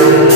Yeah.